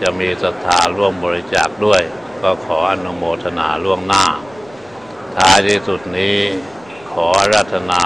จะมีศรัทธาร่วมบริจาคด้วย ก็ขออนุโมทนาล่วงหน้า ท้ายที่สุดนี้ขอรัตนา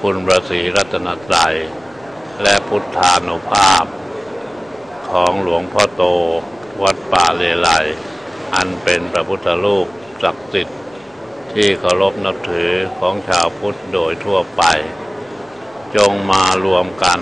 คุณพระศรีรัตนตรัย และพุทธานุภาพ ของหลวงพ่อโต วัดป่าเลไลอันเป็นพระพุทธรูปศักดิ์สิทธิ์ที่เคารพนับถือของชาวพุทธโดยทั่วไป จงมารวมกัน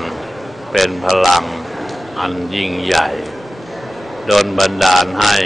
เป็นพลังอันยิ่งใหญ่ ดนบันดาลให้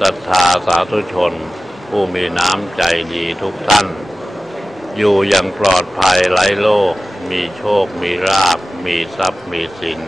ศรัทธาสาธุชน ผู้มีน้ำใจดีทุกท่าน อยู่อย่างปลอดภัยไร้โรคมีโชคมีราบ มีทรัพย์มีสิน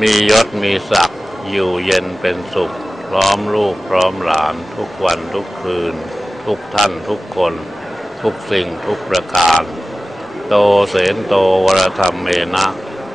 มียศมีศักดิ์อยู่เย็นเป็นสุข พร้อมลูกพร้อมหลานทุกวันทุกคืน ทุกท่านทุกคน ทุกสิ่งทุกประการ โตเสนโตวรธรรมเมนะ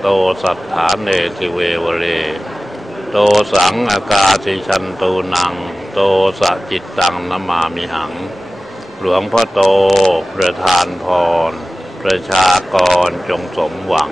โตสัทธาเนติเววเร โตสังอากาศิชันตูนัง โตสะจิตตังนมามิหัง หลวงพ่อโตประธานพร ประชากรจงสมหวัง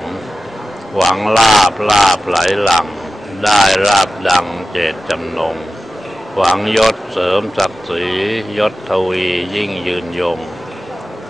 หวังลาบลาบไหลหลัง ได้ราบดังเจตจำนง หวังยศเสริมศักดิ์ศรียศทวียิ่งยืนยง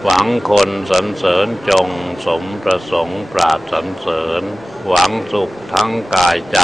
หวังคนสรรเสริญจงสมประสงค์ปราดสรรเสริญ หวังสุขทั้งกายใจ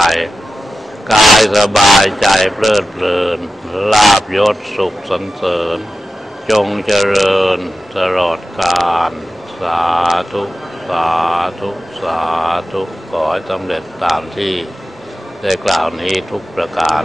กายสบายใจเพลิดเพลิน ลาบยศสุขสันเสริญ จงเจริญตลอดกาลสาธุสาธุสาธุขอให้สำเร็จตามที่ได้กล่าวนี้ทุกประการ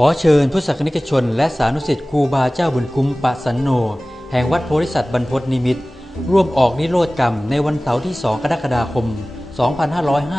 ขอเชิญพุทธศาสนิกชน และสานุสิทธิ์ครูบาเจ้าบุญคุ้มปะสันโน แห่งวัดโพธิสัตว์บรรพตนิมิตรร่วมออกนิโรธกรรมในวันเสาร์ที่ 2 กรกฎาคม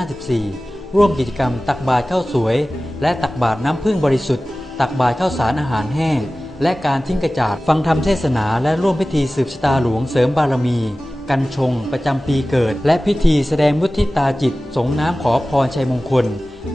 2554 ร่วมกิจกรรมตักบาตรข้าวสวย และตักบาตรน้ำพึ่งบริสุทธิ์ ตักบาตรข้าวสารอาหารแห้ง และการทิ้งกระจาดฟังธรรมเทศนา และร่วมพิธีสืบชะตาหลวงเสริมบารมี กันชงประจำปีเกิด และพิธีแสดงมุทิตาจิต สงน้ำขอพรชัยมงคล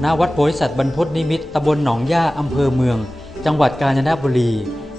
ณวัดโพธิสัตว์บรรพตนิมิตรตำบลหนองย่าอำเภอเมือง จังหวัดกาญจนบุรี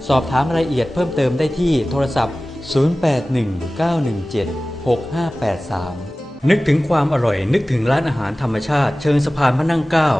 สอบถามรายละเอียดเพิ่มเติมได้ที่โทรศัพท์ 0819176583 นึกถึงความอร่อย นึกถึงร้านอาหารธรรมชาติ เชิงสะพานพระนั่งเก้า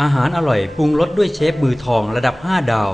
อาหารอร่อยปรุงรสด้วยเชฟมือทองระดับ 5 ดาว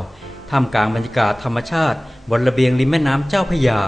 ท่ามกลางบรรยากาศธรรมชาติ บนระเบียงริมแม่น้ำเจ้าพยา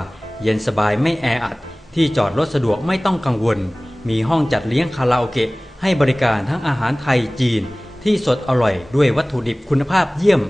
เย็นสบายไม่แออัด ที่จอดรถสะดวกไม่ต้องกังวล มีห้องจัดเลี้ยงคาราโอเกะ ให้บริการทั้งอาหารไทยจีนที่สดอร่อยด้วยวัตถุดิบคุณภาพเยี่ยม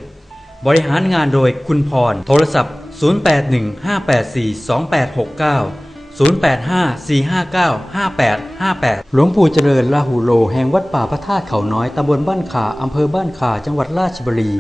บริหารงานโดยคุณพร โทรศัพท์ 0815842869 0854595858 หลวงปู่เจริญลาหูโลแห่งวัดป่าพระธาตุเขาน้อยตำบลบ้านขาอำเภอบ้านขาจังหวัดราชบุรี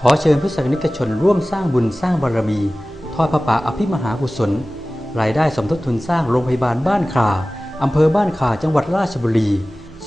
ขอเชิญพุทธศาสนิกชนร่วมสร้างบุญสร้างบารมี ทอดพระป่าอภิมหากุศล รายได้สมทบทุนสร้างโรงพยาบาลบ้านขาอำเภอบ้านขาจังหวัดราชบุรี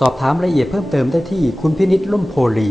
อบถามรายละเอียดเพิ่มเติมได้ที่คุณพินิษล่มโพลี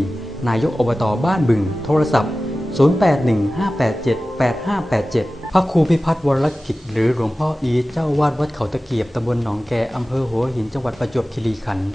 นายกอบตบ้านบึง โทรศัพท์ 0815878587 พระครูพิพัฒน์วรกิจ หรือหลวงพ่ออีเจ้าวาดวัดเขาตะเกียบตำบลหนองแกอำเภอหัวหินจังหวัดประจวบคีรีขันธ์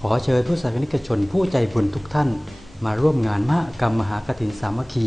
ขอเชิญผู้ศาสนิกชนผู้ใจบุญทุกท่าน มาร่วมงานมหกรรมมหากฐินสามัคคี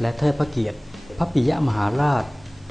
และเทิดพระเกียรติ พระปิยมหาราช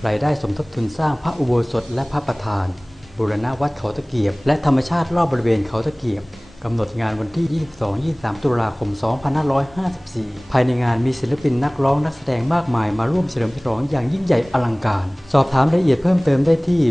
รายได้สมทบทุนสร้างพระอุโบสถและพระประธานบูรณะวัดเขาตะเกียบ และธรรมชาติรอบบริเวณเขาตะเกียบ กำหนดงานวันที่ 22-23 ตุลาคม 2554 ภายในงานมีศิลปินนักร้องนักแสดงมากมายมาร่วมเฉลิมฉลองอย่างยิ่งใหญ่อลังการ สอบถามรายละเอียดเพิ่มเติมได้ที่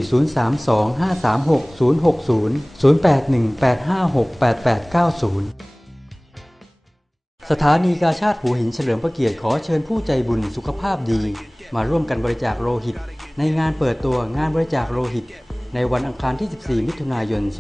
032-536-060 081-856-8890สถานีกาชาติหัวหินเฉลิมพระเกียรติขอเชิญผู้ใจบุญสุขภาพดี มาร่วมกันบริจาคโลหิต ในงานเปิดตัวงานบริจาคโลหิต ในวันอังคารที่ 14 มิถุนายน 2554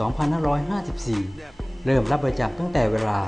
เริ่มรับบริจาคตั้งแต่เวลา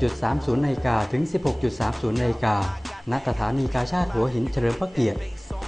8.30นกาถึง 16.30นกาณสถานีกาชาติหัวหินเฉลิมพระเกียรติ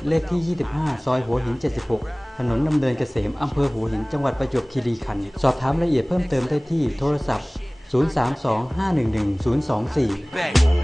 เลขที่ 25 ซอยหัวหิน 76 ถนนดำเนินเกษมอำเภอหัวหิน จังหวัดประจวบคีรีขันธ์ สอบถามรายละเอียดเพิ่มเติมได้ที่โทรศัพท์ 032 511 024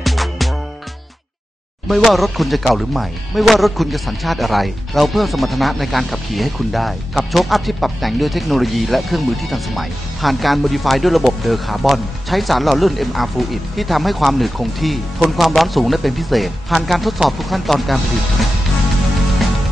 ไม่ว่ารถคุณจะเก่าหรือใหม่ ไม่ว่ารถคุณจะสัญชาติอะไร เราเพิ่มสมรรถนะในการขับขี่ให้คุณได้ กับโชคอัพที่ปรับแต่งด้วยเทคโนโลยีและเครื่องมือที่ทันสมัย ผ่านการโมดิฟายด้วยระบบเดอร์คาร์บอน ใช้สารหล่อลื่น MR Fluid ที่ทำให้ความหนืดคงที่ ทนความร้อนสูงได้เป็นพิเศษ ผ่านการทดสอบทุกขั้นตอนการผลิต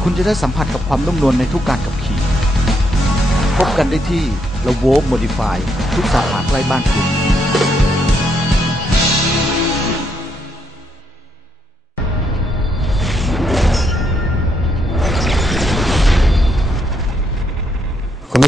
คุณจะได้สัมผัสกับความนุ่มนวลในทุกการขับขี่ พบกันได้ที่ละโวโมดิฟายทุกสาขาใกล้บ้านคุณ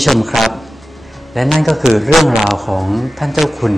ผู้ชมครับ และนั่นก็คือเรื่องราวของท่านเจ้าคุณ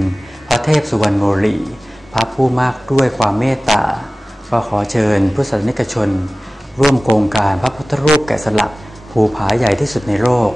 พระเทพสุวรรณโมลีพระผู้มากด้วยความเมตตาก็ขอเชิญผู้ศาสนิกชน ร่วมโครงการพระพุทธรูปแกะสลักภูผาใหญ่ที่สุดในโลก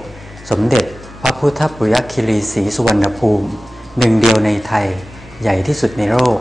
สมเด็จพระพุทธปุยคีรีศรีสุวรรณภูมิ หนึ่งเดียวในไทยใหญ่ที่สุดในโลก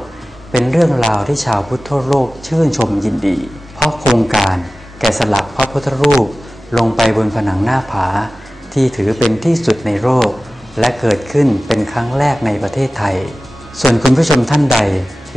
เป็นเรื่องราวที่ชาวพุทธโลกชื่นชมยินดี เพราะโครงการแกะสลักพระพุทธรูปลงไปบนผนังหน้าผา ที่ถือเป็นที่สุดในโลกและเกิดขึ้นเป็นครั้งแรกในประเทศไทย ส่วนคุณผู้ชมท่านใด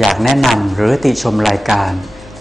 อยากแนะนำหรือติชมรายการ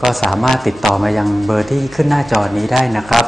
ก็สามารถติดต่อมายังเบอร์ที่ขึ้นหน้าจอนี้ได้นะครับ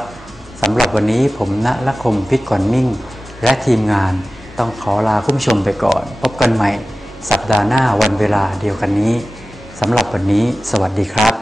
สำหรับวันนี้ผมณละคมพิษก่อนมิ่ง และทีมงานต้องขอลาคุณผู้ชมไปก่อน พบกันใหม่ สัปดาห์หน้าวันเวลาเดียวกันนี้สำหรับวันนี้ สวัสดีครับ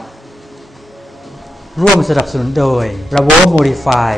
ร่วมสนับสนุนโดย r a v o Modify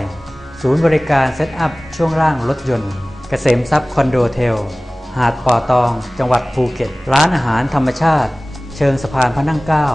ศูนย์บริการเซตอัพช่วงล่างรถยนต์ เกษมทรัพย์คอนโดเทล หาดป่อตอง จังหวัดภูเก็ต ร้านอาหารธรรมชาติ เชิงสะพานพระนั่งเก้า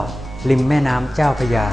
ริมแม่น้ำเจ้าพระยา